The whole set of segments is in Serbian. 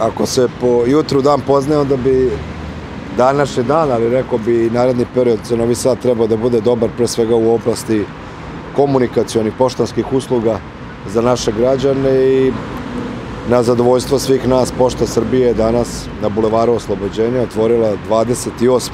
ako se po jutru dan poznaje, onda bi današnji dan, ali rekao bi naredni period za Novi Sad trebao da bude dobar pre svega u oblasti komunikacijonih poštanskih usluga za naše građane i na zadovoljstvo svih nas Pošta Srbije danas na Bulevaru Oslobođenja otvorila 28.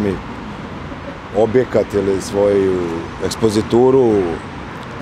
objekat ili svoju ekspozituru,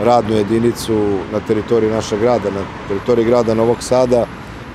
radnu jedinicu na teritoriji našeg grada, na teritoriji grada Novog Sada,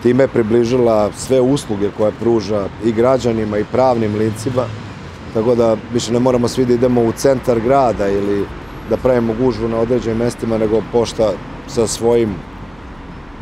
time približila sve usluge koje pruža i građanima i pravnim licima, tako da više ne moramo svi da idemo u centar grada ili da pravimo gužvu na određenim mestima, nego pošta sa svojim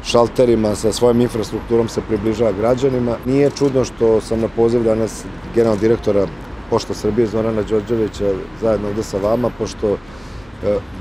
šalterima, sa svojom infrastrukturom se približava građanima. Nije čudno što sam na poziv danas generalnog direktora Pošta Srbije Zorana Đorđevića zajedno ovde sa vama, pošto e,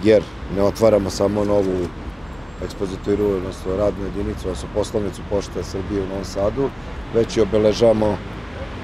jer ne otvaramo samo novu ekspozitoru, odnosno radnu jedinicu, odnosno poslovnicu Pošte Srbije u Novom Sadu, već i obeležavamo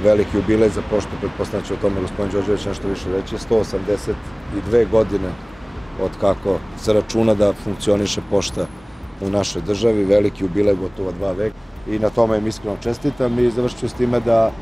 veliki jubilej za poštu, pretpostavljam će o tome gospodin Đorđević nešto više reći, 182 godine od kako se računa da funkcioniše pošta u našoj državi, veliki jubilej gotovo dva veka. I na tome im iskreno čestitam i završću s time da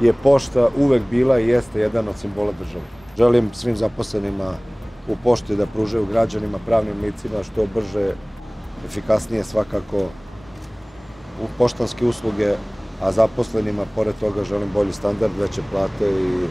je pošta uvek bila i jeste jedan od simbola države. Želim svim zaposlenima u pošti da pružaju građanima, pravnim licima što brže, efikasnije svakako u poštanske usluge, a zaposlenima pored toga želim bolji standard, veće plate i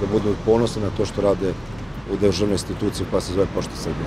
da budu ponosni na to što rade u državnoj instituciji koja se zove Pošta Srbije.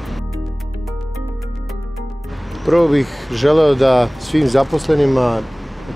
Prvo bih želeo da svim zaposlenima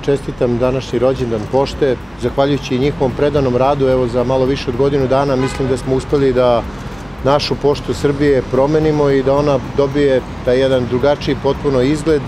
čestitam današnji rođendan pošte. Zahvaljujući njihovom predanom radu, evo za malo više od godinu dana, mislim da smo uspeli da našu poštu Srbije promenimo i da ona dobije taj jedan drugačiji potpuno izgled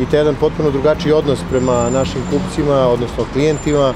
i taj jedan potpuno drugačiji odnos prema našim kupcima, odnosno klijentima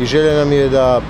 i želja nam je da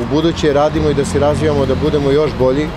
u buduće radimo i da se razvijamo, da budemo još bolji,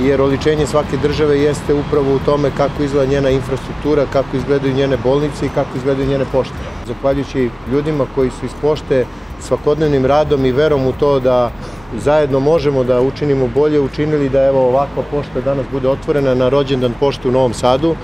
jer oličenje svake države jeste upravo u tome kako izgleda njena infrastruktura, kako izgledaju njene bolnice i kako izgledaju njene pošte. Zahvaljujući ljudima koji su iz pošte svakodnevnim radom i verom u to da zajedno možemo da učinimo bolje, učinili da evo ovakva pošta danas bude otvorena na rođendan pošte u Novom Sadu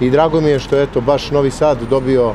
i drago mi je što eto baš Novi Sad dobio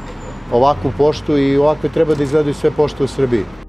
ovakvu poštu i ovakve treba da izgledaju sve pošte u Srbiji.